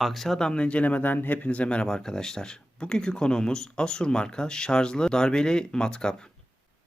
Aksi Adamlı incelemeden hepinize merhaba arkadaşlar. Bugünkü konuğumuz Asur marka şarjlı darbeli matkap.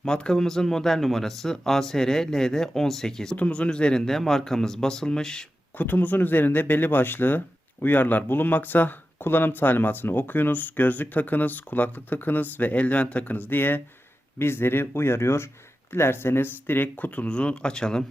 Matkabımızın model numarası ASR LD18. Kutumuzun üzerinde markamız basılmış. Kutumuzun üzerinde belli başlı uyarılar bulunmakta. Kullanım talimatını okuyunuz, gözlük takınız, kulaklık takınız ve eldiven takınız diye bizleri uyarıyor. Dilerseniz direkt kutumuzu açalım.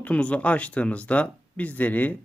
Kutumuzu açtığımızda bizleri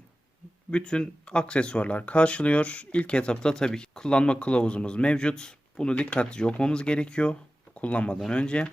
bütün aksesuarlar karşılıyor. İlk etapta tabii ki kullanma kılavuzumuz mevcut. Bunu dikkatlice okumamız gerekiyor kullanmadan önce.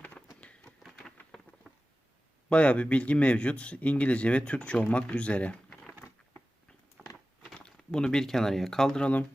Baya bir bilgi mevcut. İngilizce ve Türkçe olmak üzere. Bunu bir kenarıya kaldıralım.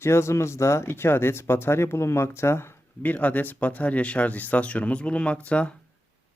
Cihazımızda 2 adet batarya bulunmakta. 1 adet batarya şarj istasyonumuz bulunmakta.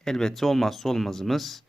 Elbette olmazsa olmazımız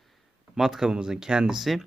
matkabımızın kendisi.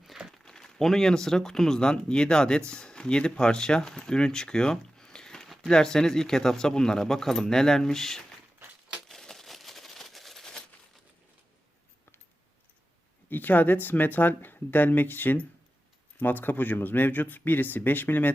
Onun yanı sıra kutumuzdan 7 adet 7 parça ürün çıkıyor. Dilerseniz ilk etapta bunlara bakalım nelermiş. İki adet metal delmek için matkap ucumuz mevcut. Birisi 5 mm,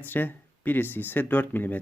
birisi ise 4 mm.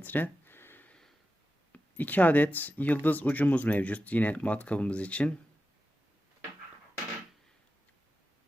2 adet yıldız ucumuz mevcut yine matkabımız için.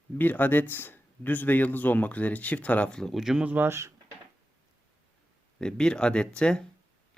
Bir adet düz ve yıldız olmak üzere çift taraflı ucumuz var. Ve bir adet de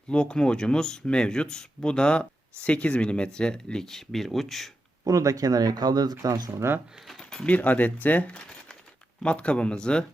lokma ucumuz mevcut. Bu da 8 milimetrelik bir uç. Bunu da kenara kaldırdıktan sonra bir adet de matkabımızı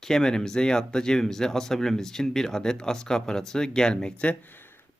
kemerimize ya da cebimize asabilmemiz için bir adet askı aparatı gelmekte.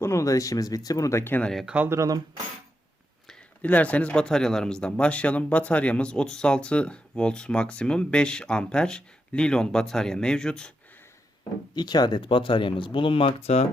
Bunun da işimiz bitti. Bunu da kenara kaldıralım. Dilerseniz bataryalarımızdan başlayalım. Bataryamız 36 volt maksimum 5 amper Lilon batarya mevcut. 2 adet bataryamız bulunmakta.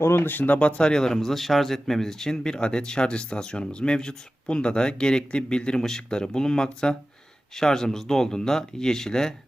Onun dışında bataryalarımızı şarj etmemiz için bir adet şarj istasyonumuz mevcut. Bunda da gerekli bildirim ışıkları bulunmakta. Şarjımız dolduğunda yeşile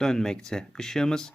dönmekte ışığımız.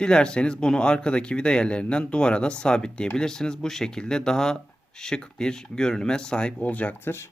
Dilerseniz bunu arkadaki vida yerlerinden duvara da sabitleyebilirsiniz. Bu şekilde daha şık bir görünüme sahip olacaktır.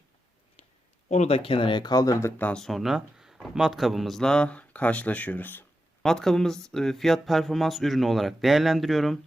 Onu da kenara kaldırdıktan sonra matkabımızla karşılaşıyoruz. Matkabımız e, fiyat performans ürünü olarak değerlendiriyorum.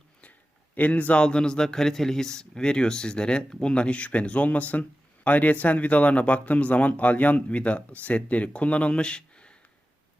Elinize aldığınızda kaliteli his veriyor sizlere. Bundan hiç şüpheniz olmasın. Ayrıyeten vidalarına baktığımız zaman alyan vida setleri kullanılmış.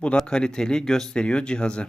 Bu da kaliteli gösteriyor cihazı.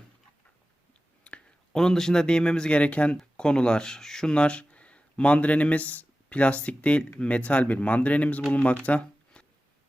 Onun dışında değinmemiz gereken konular şunlar. Mandrenimiz plastik değil metal bir mandrenimiz bulunmakta.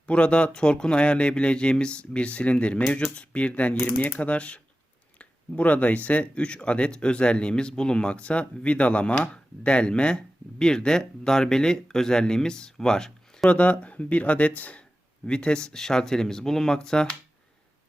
Burada torkunu ayarlayabileceğimiz bir silindir mevcut. 1'den 20'ye kadar. Burada ise 3 adet özelliğimiz bulunmakta. Vidalama, delme, bir de darbeli özelliğimiz var. Burada bir adet vites şalterimiz bulunmakta.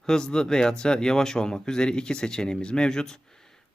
Hızlı veya da yavaş olmak üzere iki seçeneğimiz mevcut.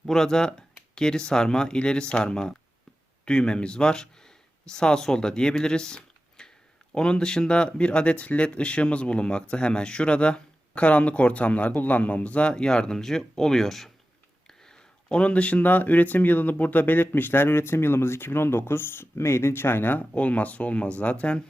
Burada geri sarma, ileri sarma düğmemiz var. Sağ solda diyebiliriz. Onun dışında bir adet led ışığımız bulunmakta hemen şurada. Karanlık ortamlarda kullanmamıza yardımcı oluyor. Onun dışında üretim yılını burada belirtmişler. Üretim yılımız 2019. Made in China. Olmazsa olmaz zaten.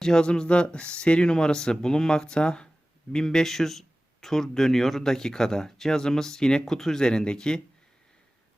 Cihazımızda seri numarası bulunmakta. 1500 tur dönüyor dakikada. Cihazımız yine kutu üzerindeki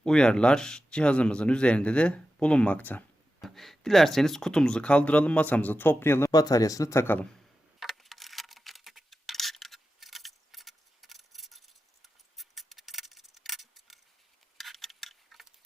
uyarılar cihazımızın üzerinde de bulunmakta. Dilerseniz kutumuzu kaldıralım, masamızı toplayalım, bataryasını takalım.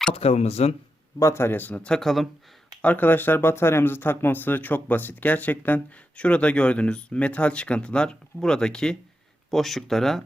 Matkabımızın bataryasını takalım. Arkadaşlar bataryamızı takması çok basit gerçekten. Şurada gördüğünüz metal çıkıntılar buradaki boşluklara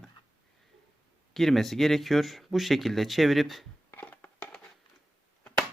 girmesi gerekiyor. Bu şekilde çevirip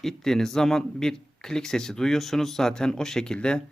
ittiğiniz zaman bir klik sesi duyuyorsunuz. Zaten o şekilde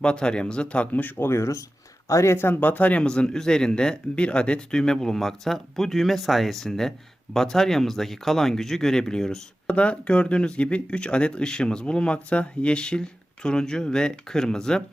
bataryamızı takmış oluyoruz. Ayrıca bataryamızın üzerinde bir adet düğme bulunmakta. Bu düğme sayesinde bataryamızdaki kalan gücü görebiliyoruz. Burada gördüğünüz gibi 3 adet ışığımız bulunmakta. Yeşil, turuncu ve kırmızı.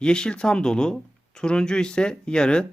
Yeşil tam dolu, turuncu ise yarı,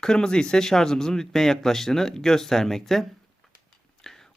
kırmızı ise şarjımızın bitmeye yaklaştığını göstermekte.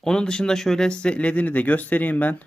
Onun dışında şöyle size ledini de göstereyim ben.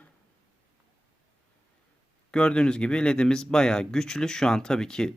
Gördüğünüz gibi ledimiz bayağı güçlü. Şu an tabii ki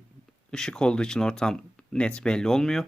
ışık olduğu için ortam net belli olmuyor.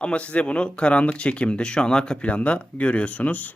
Ama size bunu karanlık çekimde şu an arka planda görüyorsunuz.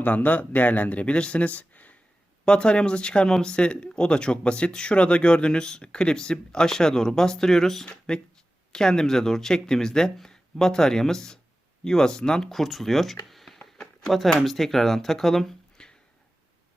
Oradan da değerlendirebilirsiniz. Bataryamızı çıkarmamız ise o da çok basit. Şurada gördüğünüz klipsi aşağı doğru bastırıyoruz ve kendimize doğru çektiğimizde bataryamız yuvasından kurtuluyor. Bataryamızı tekrardan takalım.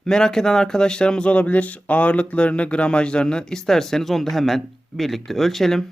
Merak eden arkadaşlarımız olabilir. Ağırlıklarını, gramajlarını isterseniz onu da hemen birlikte ölçelim.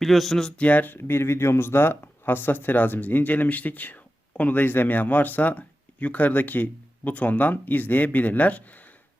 Biliyorsunuz diğer bir videomuzda hassas terazimizi incelemiştik. Onu da izlemeyen varsa yukarıdaki butondan izleyebilirler.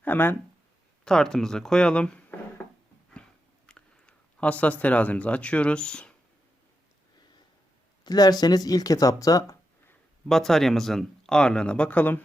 Hemen tartımızı koyalım. Hassas terazimizi açıyoruz. Dilerseniz ilk etapta bataryamızın ağırlığına bakalım.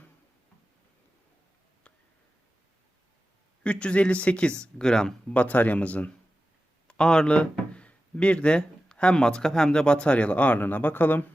358 gram bataryamızın ağırlığı. Bir de hem matkap hem de bataryalı ağırlığına bakalım.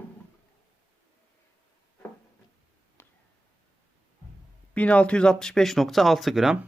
1665.6 gram.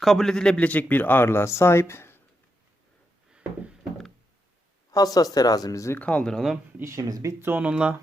Kabul edilebilecek bir ağırlığa sahip. Hassas terazimizi kaldıralım. İşimiz bitti onunla.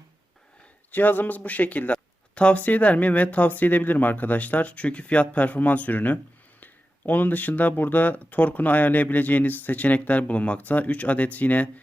Cihazımız bu şekilde. Tavsiye eder miyim ve tavsiye edebilirim arkadaşlar. Çünkü fiyat performans ürünü. Onun dışında burada torkunu ayarlayabileceğiniz seçenekler bulunmakta. 3 adet yine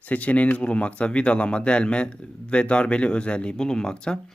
seçeneğiniz bulunmakta. Vidalama, delme ve darbeli özelliği bulunmakta.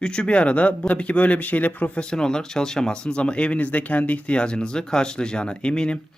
Üçü bir arada. Bu tabii ki böyle bir şeyle profesyonel olarak çalışamazsınız ama evinizde kendi ihtiyacınızı karşılayacağına eminim.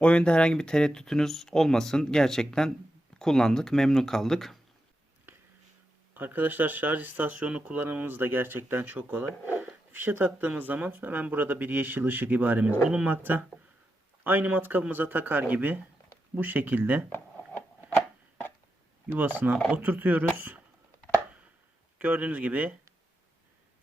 O yönde herhangi bir tereddütünüz olmasın. Gerçekten kullandık, memnun kaldık. Arkadaşlar şarj istasyonu kullanımımız da gerçekten çok kolay. Fişe taktığımız zaman hemen burada bir yeşil ışık ibaremiz bulunmakta. Aynı matkabımıza takar gibi bu şekilde yuvasına oturtuyoruz. Gördüğünüz gibi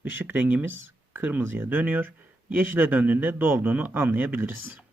ışık rengimiz kırmızıya dönüyor. Yeşile döndüğünde dolduğunu anlayabiliriz.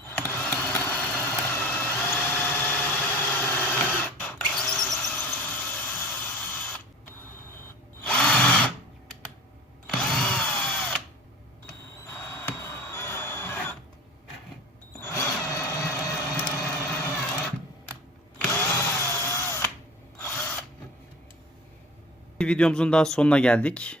Videomuzun daha sonuna geldik.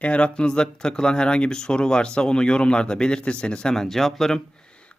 Eğer aklınızda takılan herhangi bir soru varsa onu yorumlarda belirtirseniz hemen cevaplarım.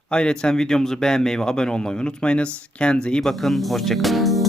Ayrıca videomuzu beğenmeyi ve abone olmayı unutmayınız. Kendinize iyi bakın. Hoşçakalın.